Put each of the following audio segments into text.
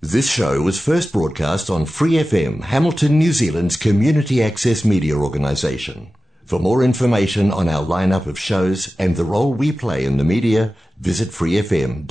This show was first broadcast on Free FM, Hamilton, New Zealand's community access media organisation. For more information on our lineup of shows and the role we play in the media, visit freefm.org.nz.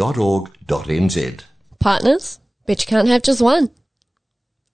Partners? Bet you can't have just one.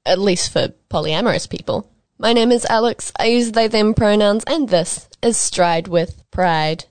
At least for polyamorous people. My name is Alex, I use they them pronouns, and this is Stride with Pride.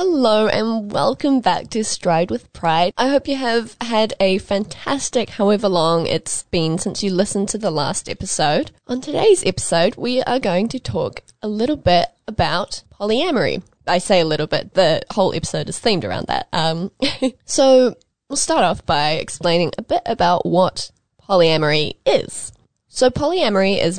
Hello and welcome back to Stride with Pride. I hope you have had a fantastic however long it's been since you listened to the last episode. On today's episode, we are going to talk a little bit about polyamory. I say a little bit, the whole episode is themed around that. Um, so we'll start off by explaining a bit about what polyamory is. So polyamory is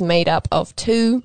made up of two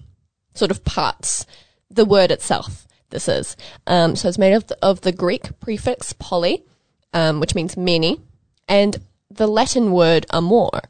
sort of parts. The word itself this is. Um, so it's made of the, of the Greek prefix poly, um, which means many, and the Latin word amor,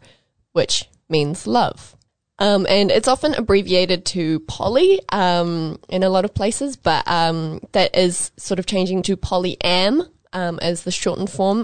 which means love. Um, and it's often abbreviated to poly um, in a lot of places, but um, that is sort of changing to polyam um, as the shortened form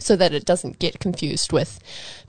so that it doesn't get confused with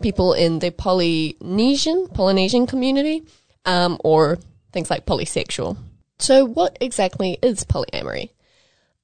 people in the Polynesian Polynesian community um, or things like polysexual. So, what exactly is polyamory?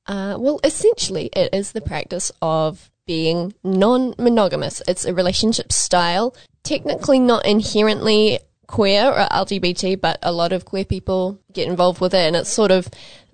Uh, well, essentially, it is the practice of being non monogamous. It's a relationship style, technically not inherently queer or LGBT, but a lot of queer people get involved with it, and it's sort of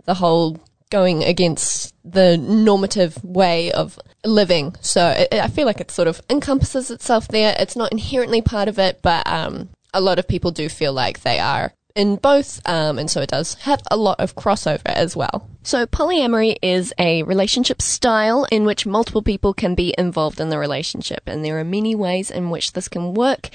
the whole going against the normative way of living. So it, I feel like it sort of encompasses itself there. It's not inherently part of it, but um, a lot of people do feel like they are in both, um, and so it does have a lot of crossover as well. So polyamory is a relationship style in which multiple people can be involved in the relationship, and there are many ways in which this can work.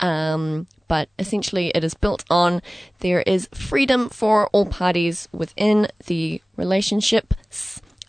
Um, but essentially, it is built on there is freedom for all parties within the relationship.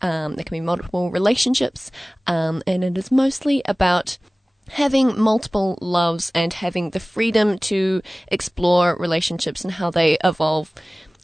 Um, there can be multiple relationships, um, and it is mostly about having multiple loves and having the freedom to explore relationships and how they evolve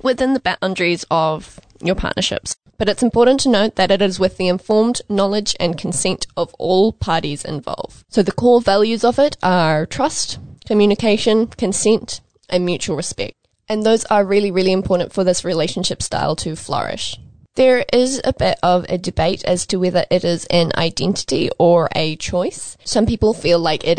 within the boundaries of your partnerships. But it's important to note that it is with the informed knowledge and consent of all parties involved. So the core values of it are trust, communication, consent, and mutual respect. And those are really, really important for this relationship style to flourish. There is a bit of a debate as to whether it is an identity or a choice. Some people feel like it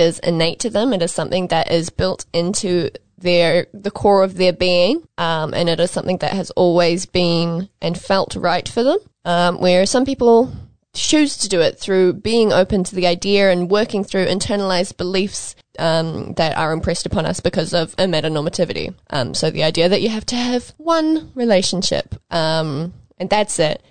is innate to them. It is something that is built into their the core of their being, um, and it is something that has always been and felt right for them. Um, where some people choose to do it through being open to the idea and working through internalized beliefs um, that are impressed upon us because of amatonormativity. Um, so the idea that you have to have one relationship um, and that's it.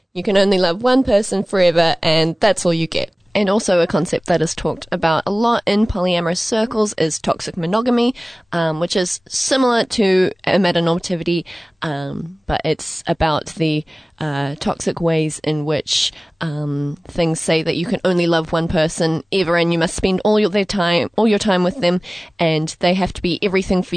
You can only love one person forever, and that's all you get. And also, a concept that is talked about a lot in polyamorous circles is toxic monogamy, um, which is similar to amatonormativity, um, but it's about the uh, toxic ways in which um, things say that you can only love one person ever, and you must spend all your their time, all your time with them, and they have to be everything for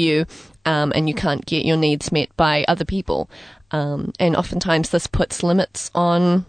you, um, and you can't get your needs met by other people. Um, and oftentimes this puts limits on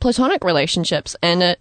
platonic relationships and it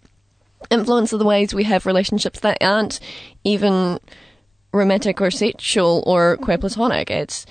influences the ways we have relationships that aren't even romantic or sexual or queer platonic. It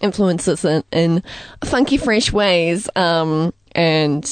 influences it in funky, fresh ways. Um, and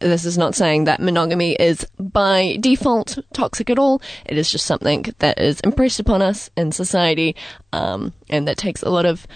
this is not saying that monogamy is by default toxic at all. It is just something that is impressed upon us in society, um, and that takes a lot of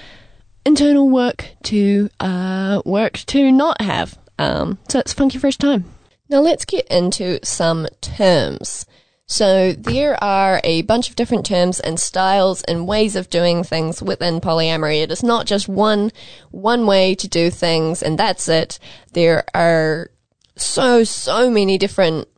internal work to uh, work to not have. Um, so it's funky fresh time. Now let's get into some terms. So there are a bunch of different terms and styles and ways of doing things within polyamory. It is not just one one way to do things and that's it. There are so so many different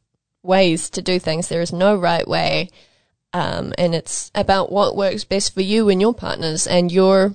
ways to do things. There is no right way. Um, and it's about what works best for you and your partners and your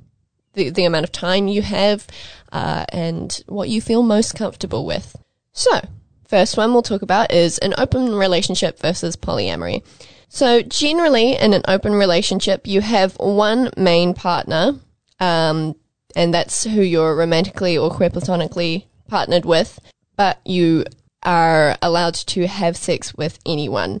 the, the amount of time you have, uh, and what you feel most comfortable with. So, first one we'll talk about is an open relationship versus polyamory. So, generally, in an open relationship, you have one main partner, um, and that's who you're romantically or queer platonically partnered with, but you are allowed to have sex with anyone.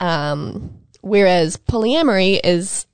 Um, whereas polyamory is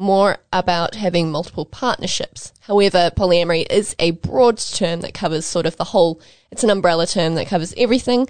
more about having multiple partnerships. However, polyamory is a broad term that covers sort of the whole, it's an umbrella term that covers everything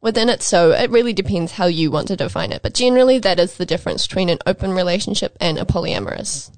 within it, so it really depends how you want to define it. But generally, that is the difference between an open relationship and a polyamorous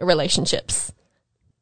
relationships.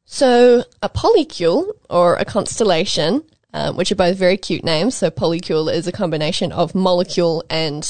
So, a polycule or a constellation, um, which are both very cute names. So, polycule is a combination of molecule and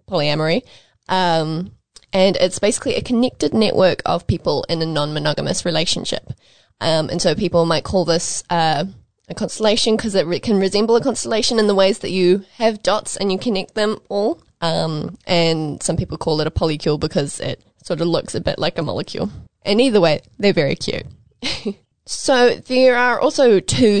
polyamory. Um, and it's basically a connected network of people in a non-monogamous relationship. Um, and so people might call this uh, a constellation because it re- can resemble a constellation in the ways that you have dots and you connect them all. Um, and some people call it a polycule because it sort of looks a bit like a molecule. And either way, they're very cute. so there are also two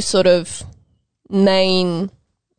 sort of main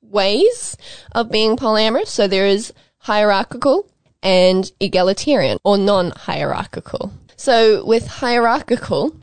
ways of being polyamorous. So there is hierarchical and egalitarian or non-hierarchical. So with hierarchical,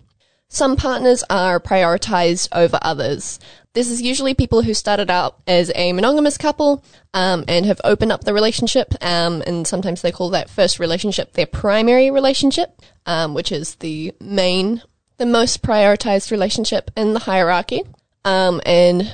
some partners are prioritized over others. This is usually people who started out as a monogamous couple um, and have opened up the relationship, um, and sometimes they call that first relationship their primary relationship, um, which is the main, the most prioritized relationship in the hierarchy. Um, and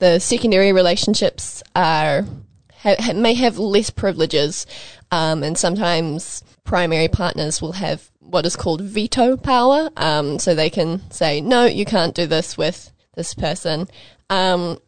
the secondary relationships are ha- may have less privileges, um, and sometimes primary partners will have what is called veto power. Um, so they can say, no, you can't do this with this person. Um,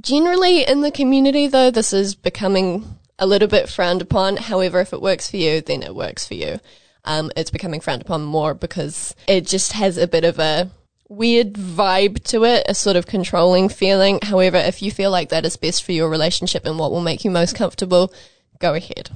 generally in the community though, this is becoming a little bit frowned upon. However, if it works for you, then it works for you. Um, it's becoming frowned upon more because it just has a bit of a weird vibe to it, a sort of controlling feeling. However, if you feel like that is best for your relationship and what will make you most comfortable, go ahead.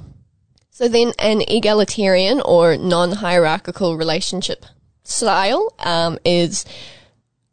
So then an egalitarian or non-hierarchical relationship style um, is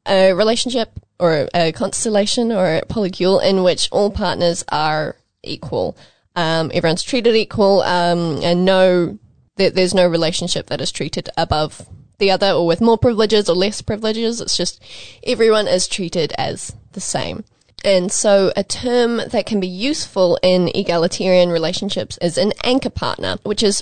a relationship or a constellation or a polycule in which all partners are equal. Um, everyone's treated equal, um, and no, there, there's no relationship that is treated above the other or with more privileges or less privileges. It's just everyone is treated as the same. And so a term that can be useful in egalitarian relationships is an anchor partner, which is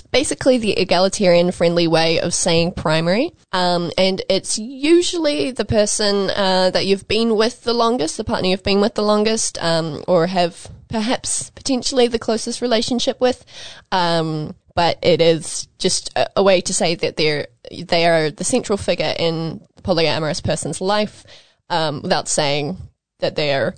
basically the egalitarian friendly way of saying primary. Um, and it's usually the person uh, that you've been with the longest, the partner you've been with the longest, um, or have perhaps potentially the closest relationship with. Um, but it is just a, a, way to say that they're they are the central figure in the polyamorous person's life, um, without saying that they are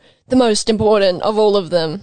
the most important of all of them.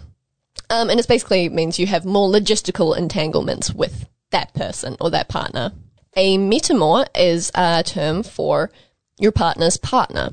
Um, and it basically means you have more logistical entanglements with that person or that partner. A metamor is a term for your partner's partner,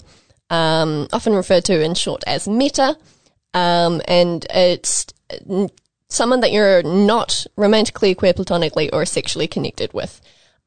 um, often referred to in short as meta, um, and it's someone that you're not romantically, queer, platonically, or sexually connected with.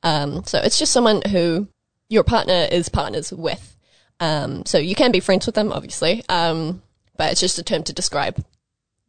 Um, so it's just someone who your partner is partners with. Um, so you can be friends with them, obviously, um, but it's just a term to describe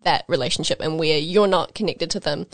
that relationship and where you're not connected to them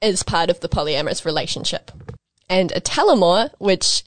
is part of the polyamorous relationship. And a telomor, which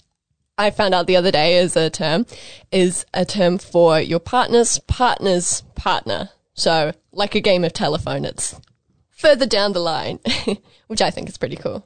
I found out the other day is a term, is a term for your partner's partner's partner. So, like a game of telephone, it's further down the line, which I think is pretty cool.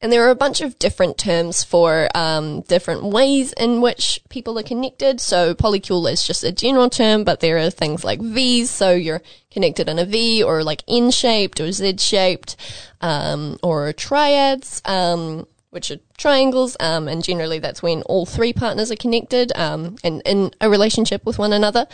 And there are a bunch of different terms for um, different ways in which people are connected. So polycule is just a general term, but there are things like V's. So you're connected in a V or like N-shaped or Z-shaped, um, or triads, um, which are triangles. Um, and generally that's when all three partners are connected, um, and in a relationship with one another.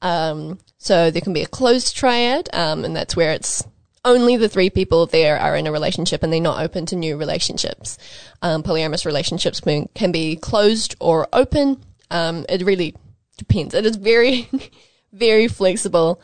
Um, so there can be a closed triad, and that's where it's only the three people there are in a relationship and they're not open to new relationships. Um, polyamorous relationships can, be closed or open. Um, it really depends. It is very, very flexible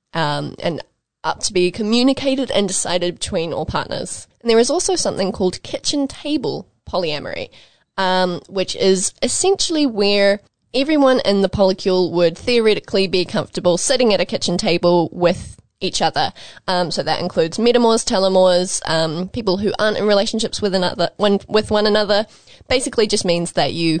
um, and up to be communicated and decided between all partners. And there is also something called kitchen table polyamory, um, which is essentially where everyone in the polycule would theoretically be comfortable sitting at a kitchen table with each other. Um, so that includes metamors, telomors, um, people who aren't in relationships with another, one, with one another. Basically just means that you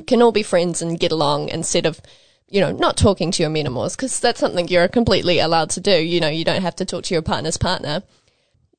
can all be friends and get along instead of, you know, not talking to your metamors because that's something you're completely allowed to do. You know, you don't have to talk to your partner's partner.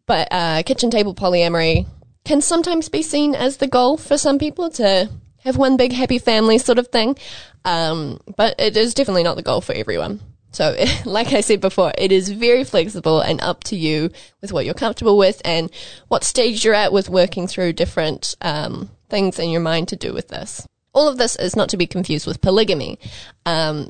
But, uh, kitchen table polyamory can sometimes be seen as the goal for some people to have one big happy family sort of thing. Um, but it is definitely not the goal for everyone. So, like I said before, it is very flexible and up to you with what you're comfortable with and what stage you're at with working through different um, things in your mind to do with this. All of this is not to be confused with polygamy. Um,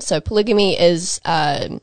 so, polygamy is uh,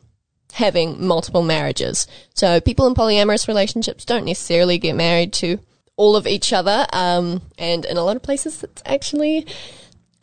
having multiple marriages. So, people in polyamorous relationships don't necessarily get married to all of each other, um, and in a lot of places, it's actually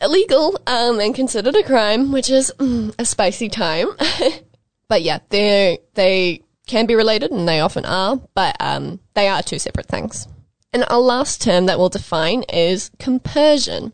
illegal um, and considered a crime, which is mm, a spicy time. but yeah, they they can be related, and they often are, but um, they are two separate things. And our last term that we'll define is compersion.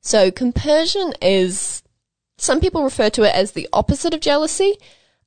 So compersion is some people refer to it as the opposite of jealousy.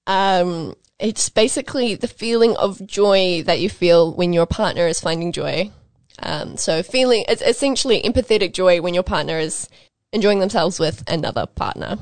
Um, it's basically the feeling of joy that you feel when your partner is finding joy. Um, so feeling it's essentially empathetic joy when your partner is enjoying themselves with another partner.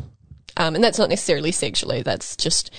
Um, and that's not necessarily sexually, that's just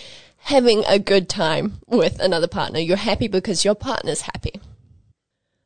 having a good time with another partner. You're happy because your partner's happy.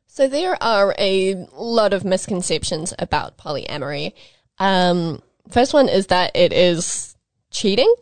So there are a lot of misconceptions about polyamory. Um, first one is that it is cheating,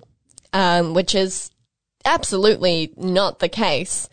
um, which is absolutely not the case.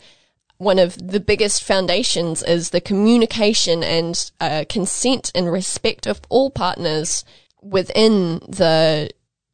One of the biggest foundations is the communication and uh, consent and respect of all partners within the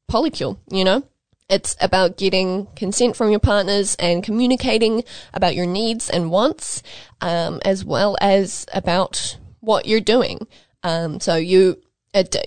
polycule, you know? It's about getting consent from your partners and communicating about your needs and wants, um, as well as about what you're doing. Um, so you,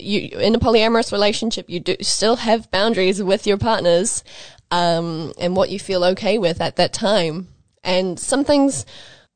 you, in a polyamorous relationship, you do still have boundaries with your partners, um, and what you feel okay with at that time. And some things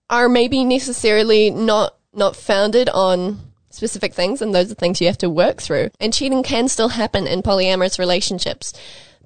are maybe necessarily not, not founded on specific things, and those are things you have to work through. And cheating can still happen in polyamorous relationships,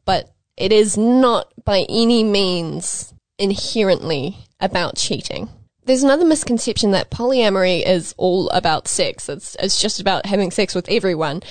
but it is not by any means inherently about cheating. There's another misconception that polyamory is all about sex. It's, it's just about having sex with everyone,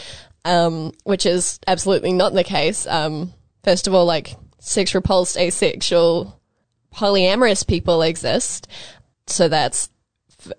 um, which is absolutely not the case. Um, first of all, like sex repulsed asexual polyamorous people exist. So that's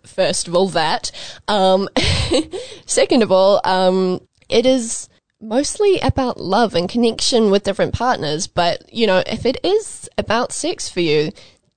first of all, that. Um, second of all, um, it is mostly about love and connection with different partners. But, you know, if it is about sex for you,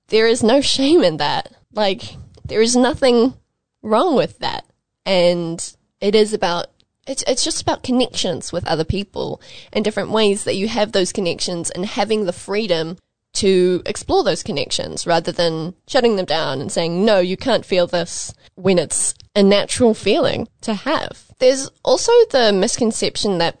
there is no shame in that. Like, there is nothing wrong with that. And it is about it's it's just about connections with other people and different ways that you have those connections and having the freedom to explore those connections rather than shutting them down and saying, no, you can't feel this when it's a natural feeling to have. There's also the misconception that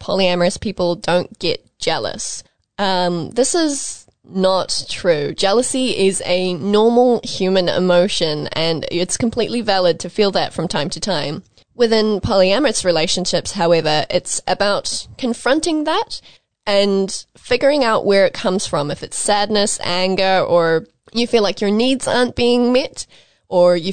polyamorous people don't get jealous. Um, this is not true. Jealousy is a normal human emotion and it's completely valid to feel that from time to time. Within polyamorous relationships, however, it's about confronting that and figuring out where it comes from. If it's sadness, anger, or you feel like your needs aren't being met, or you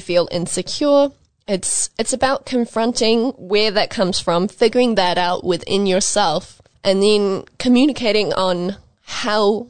feel insecure. It's, it's about confronting where that comes from, figuring that out within yourself, and then communicating on how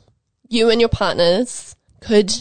you and your partners could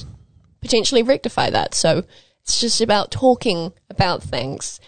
potentially rectify that. So it's just about talking about things.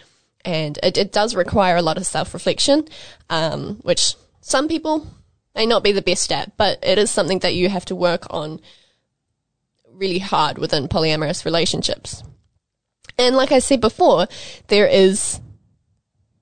And it, it does require a lot of self reflection, um, which some people may not be the best at, but it is something that you have to work on really hard within polyamorous relationships. And like I said before, there is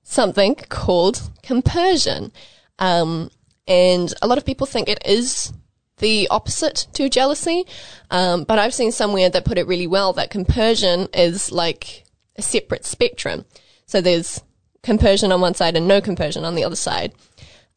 something called compersion. Um, and a lot of people think it is the opposite to jealousy. Um, but I've seen somewhere that put it really well that compersion is like a separate spectrum. So there's compersion on one side and no compersion on the other side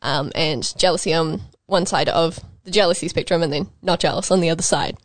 um, and jealousy on one side of the jealousy spectrum and then not jealous on the other side.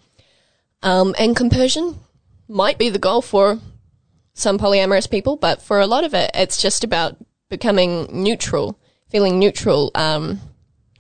Um, and compersion might be the goal for some polyamorous people, but for a lot of it, it's just about becoming neutral, feeling neutral um,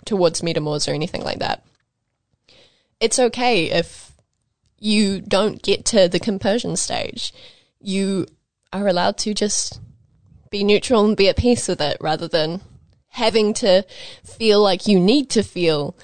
towards metamors or anything like that. It's okay if you don't get to the compersion stage. You are allowed to just be neutral and be at peace with it rather than having to feel like you need to feel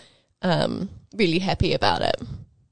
um, really happy about it.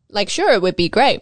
Like, sure, it would be great,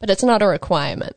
but it's not a requirement.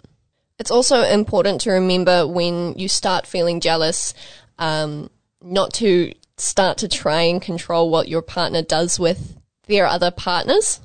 It's also important to remember when you start feeling jealous, um, not to start to try and control what your partner does with their other partners,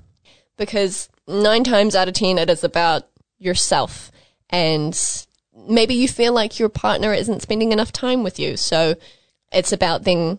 because nine times out of ten, it is about yourself. And maybe you feel like your partner isn't spending enough time with you. So it's about then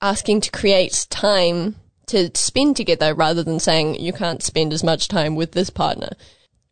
asking to create time to spend together rather than saying you can't spend as much time with this partner.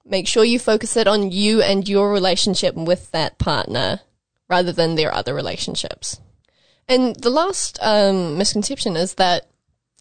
Make sure you focus it on you and your relationship with that partner rather than their other relationships. And the last um, misconception is that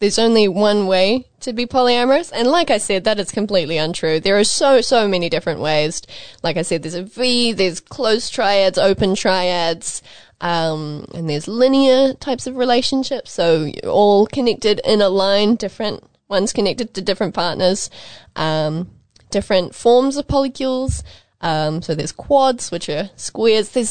there's only one way to be polyamorous. And like I said, that is completely untrue. There are so, so many different ways. Like I said, there's a V, there's closed triads, open triads, um, and there's linear types of relationships. So all connected in a line, different ones connected to different partners, um, different forms of polycules. Um, so there's quads, which are squares. There's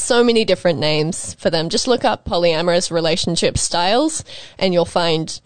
so many different names for them. Just look up polyamorous relationship styles and you'll find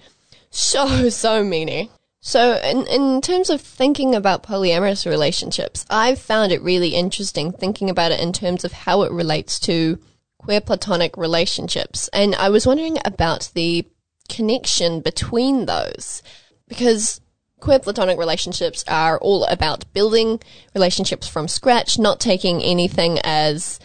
so, so many. So, in, in terms of thinking about polyamorous relationships, I've found it really interesting thinking about it in terms of how it relates to queer platonic relationships. And I was wondering about the connection between those because queer platonic relationships are all about building relationships from scratch, not taking anything as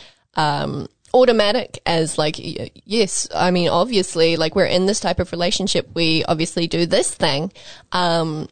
um, automatic as like yes i mean obviously like we're in this type of relationship we obviously do this thing. Um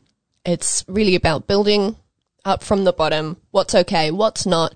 it's really about building up from the bottom what's okay what's not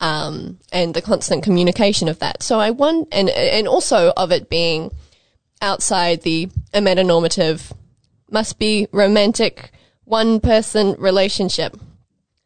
um and the constant communication of that. So i want and and also of it being outside the amatonormative must be romantic one person relationship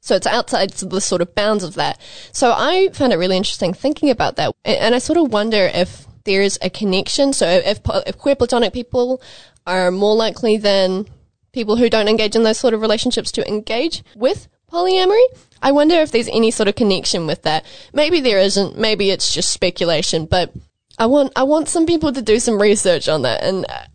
so it's outside the sort of bounds of that. So I found it really interesting thinking about that. And I sort of wonder if there's a connection. So if, if queer platonic people are more likely than people who don't engage in those sort of relationships to engage with polyamory, I wonder if there's any sort of connection with that. Maybe there isn't. Maybe it's just speculation, but I want, I want some people to do some research on that. And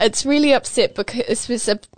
it's really upset because it's, it's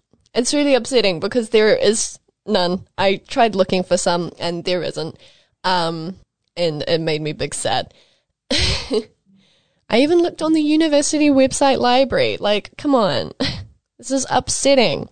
really upsetting because there is none. I tried looking for some and there isn't. Um, and it made me big sad. I even looked on the university website library. Like, come on. this is upsetting.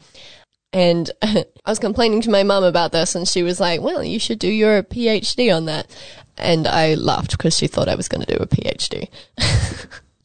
And I was complaining to my mum about this and she was like, well, you should do your PhD on that. And I laughed because she thought I was going to do a PhD.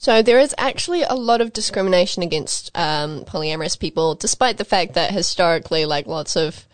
So there is actually a lot of discrimination against um, polyamorous people, despite the fact that historically, like lots of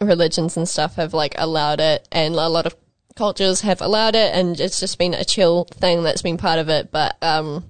religions and stuff have like allowed it and a lot of cultures have allowed it and it's just been a chill thing that's been part of it. But, um,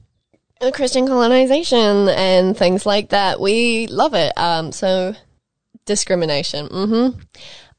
Christian colonization and things like that, we love it. Um, so discrimination. Mm-hmm.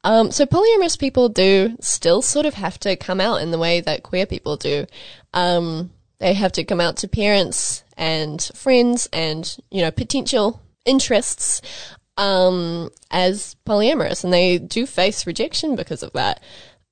Um, so polyamorous people do still sort of have to come out in the way that queer people do. Um, they have to come out to parents and friends and, you know, potential interests um, as polyamorous, and they do face rejection because of that.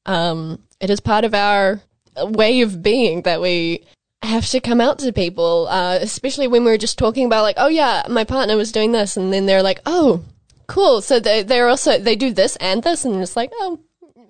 Um, it is part of our way of being that we have to come out to people, uh, especially when we are just talking about like, oh yeah, my partner was doing this, and then they're like, oh, cool. So they they're also they do this and this, and it's like, oh,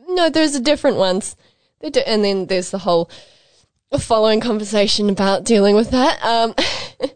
no, there's a different ones. Do, and then there's the whole following conversation about dealing with that. Um,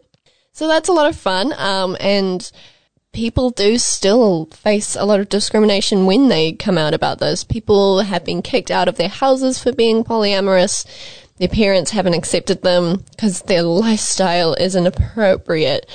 so that's a lot of fun. Um, and people do still face a lot of discrimination when they come out about this. People have been kicked out of their houses for being polyamorous. Their parents haven't accepted them because their lifestyle isn't appropriate.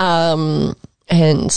Um, and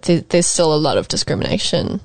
th- there's still a lot of discrimination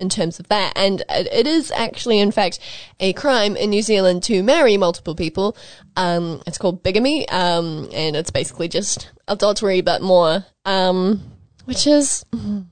in terms of that. And it is actually, in fact, a crime in New Zealand to marry multiple people. Um, it's called bigamy. Um, and it's basically just adultery, but more, um, which is mm,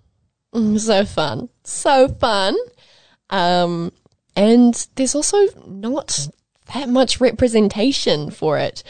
so fun, so fun. Um, and there's also not that much representation for it.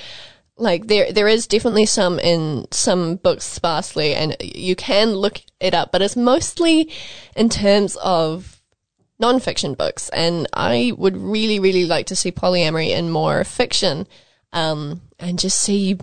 Like there, there is definitely some in some books sparsely, and you can look it up, but it's mostly in terms of non-fiction books, and I would really, really like to see polyamory in more fiction, um, and just see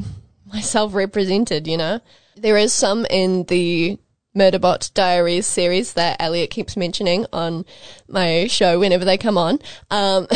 myself represented. You know, there is some in the Murderbot Diaries series that Elliot keeps mentioning on my show whenever they come on. Um,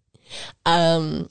um,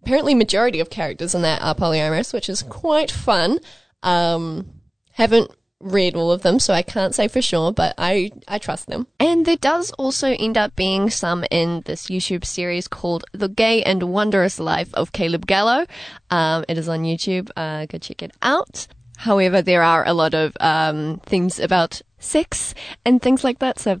apparently, majority of characters in that are polyamorous, which is quite fun. Um, haven't read all of them, so I can't say for sure, but I, I trust them. And there does also end up being some in this YouTube series called The Gay and Wondrous Life of Caleb Gallo. Um, it is on YouTube. Uh, go check it out. However, there are a lot of um, themes about sex and things like that, so if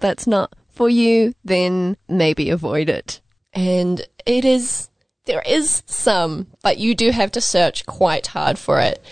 that's not for you, then maybe avoid it. And it is, there is some, but you do have to search quite hard for it.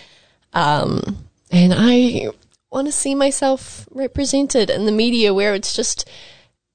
Um, and I want to see myself represented in the media where it's just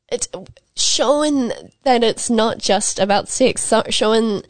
it's showing that it's not just about sex, so showing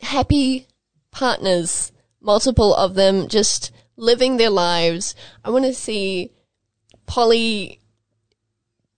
happy partners, multiple of them just living their lives. I want to see poly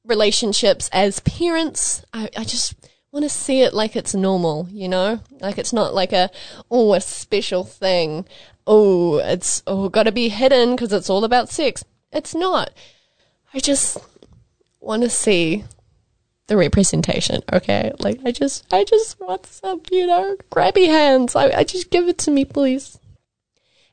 relationships as parents. I, I just want to see it like it's normal, you know? Like it's not like a, oh, a special thing oh, it's oh, got to be hidden because it's all about sex. It's not. I just want to see the representation. Okay, like I just, I just want some, you know, grabby hands. I, I just give it to me, please.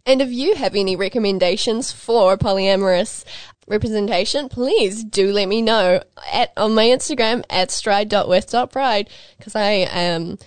And if you have any recommendations for polyamorous representation, please do let me know at on my Instagram at stride.with.pride because I am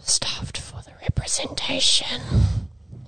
starved for the representation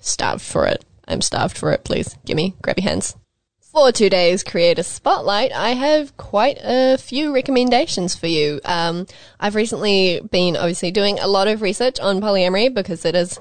starved for it. I'm starved for it. Please give me grab your hands. For today's Creator Spotlight, I have quite a few recommendations for you. Um, I've recently been obviously doing a lot of research on polyamory because it has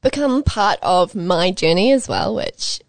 become part of my journey as well, which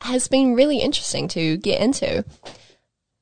has been really interesting to get into.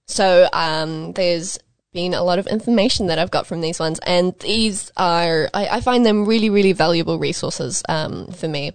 So, um, there's been a lot of information that I've got from these ones, and these are, I, I find them really, really valuable resources, um, for me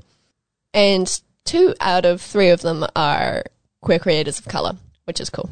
and two out of three of them are queer creators of color, which is cool.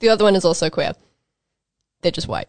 The other one is also queer. They're just white.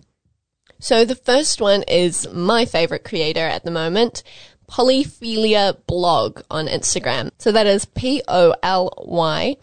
So the first one is my favorite creator at the moment, Polyphilia Blog on Instagram. So that is P O L Y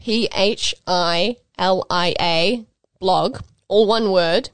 P H I L I A blog, all one word.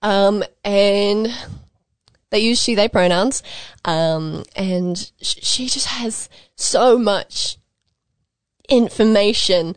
Um, and they use she, they pronouns. Um, and sh- she just has so much information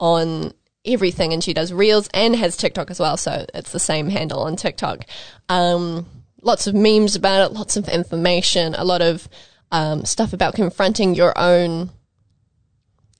on everything and she does reels and has TikTok as well. So it's the same handle on TikTok. Um, lots of memes about it, lots of information, a lot of, um, stuff about confronting your own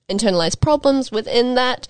internalized problems within that.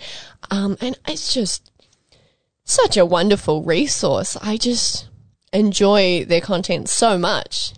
Um, and it's just such a wonderful resource. I just, enjoy their content so much.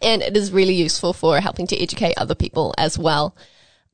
And it is really useful for helping to educate other people as well.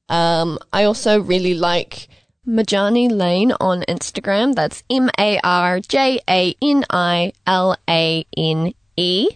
Um, I also really like Marjani Lane on Instagram. That's M A R J A N I L A N E.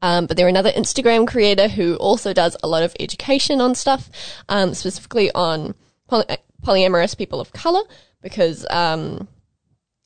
Um, but they're another Instagram creator who also does a lot of education on stuff, um, specifically on poly- polyamorous people of color, because um,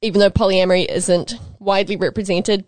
even though polyamory isn't widely represented,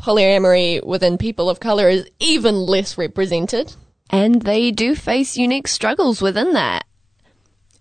polyamory within people of color is even less represented. And they do face unique struggles within that.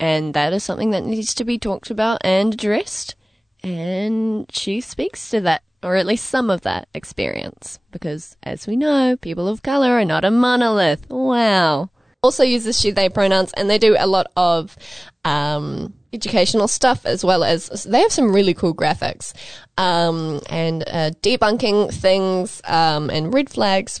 And that is something that needs to be talked about and addressed. And she speaks to that, or at least some of that experience. Because as we know, people of color are not a monolith. Wow. Also uses she, they pronouns, and they do a lot of, um, educational stuff as well as they have some really cool graphics um, and uh, debunking things um, and red flags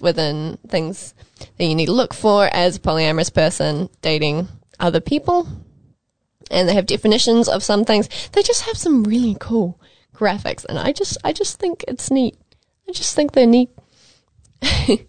within things that you need to look for as a polyamorous person dating other people. And they have definitions of some things. They just have some really cool graphics, and I just I just think it's neat. I just think they're neat.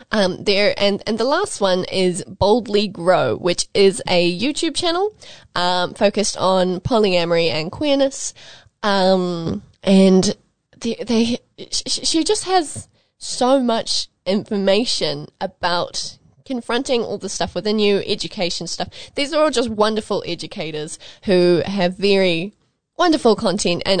Um, there and and the last one is Boldly Grow, which is a YouTube channel um, focused on polyamory and queerness. Um, and they, they she just has so much information about confronting all the stuff within you, education stuff. These are all just wonderful educators who have very wonderful content and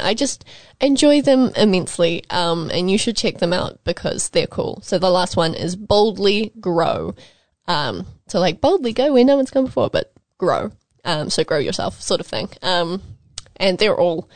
I just enjoy them immensely. Um, and you should check them out because they're cool. So the last one is Boldly Grow. Um, so like boldly go where no one's gone before, but grow. Um, so grow yourself sort of thing. Um, and they're all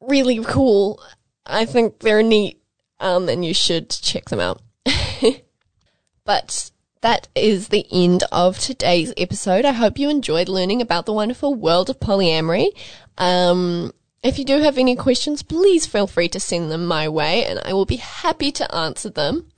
really cool. I think they're neat. Um, and you should check them out. but that is the end of today's episode. I hope you enjoyed learning about the wonderful world of polyamory. Um, if you do have any questions, please feel free to send them my way and I will be happy to answer them.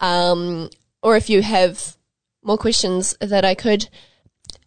Um, or if you have more questions that I could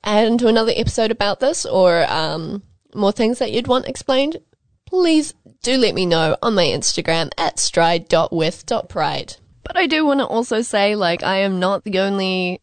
add into another episode about this or um, more things that you'd want explained, please do let me know on my Instagram at stride.with.pride. But I do want to also say, like, I am not the only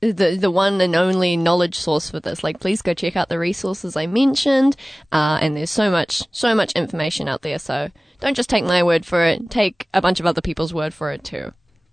the the one and only knowledge source for this. Like, please go check out the resources I mentioned. Uh, and there's so much so much information out there. So don't just take my word for it. Take a bunch of other people's word for it too.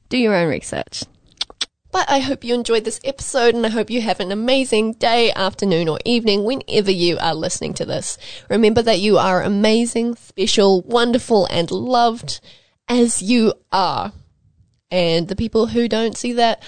Do your own research. But I hope you enjoyed this episode and I hope you have an amazing day, afternoon, or evening whenever you are listening to this. Remember that you are amazing, special, wonderful, and loved as you are. And the people who don't see that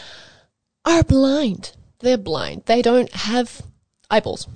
are blind. They're blind. They don't have eyeballs.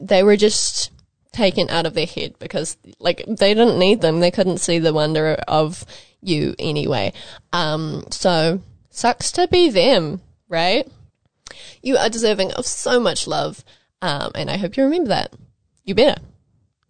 They were just taken out of their head because, like, they didn't need them. They couldn't see the wonder of you anyway. Um, so sucks to be them, right? You are deserving of so much love. Um, and I hope you remember that. You better.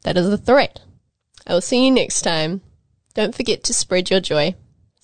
That is the threat. I will see you next time. Don't forget to spread your joy.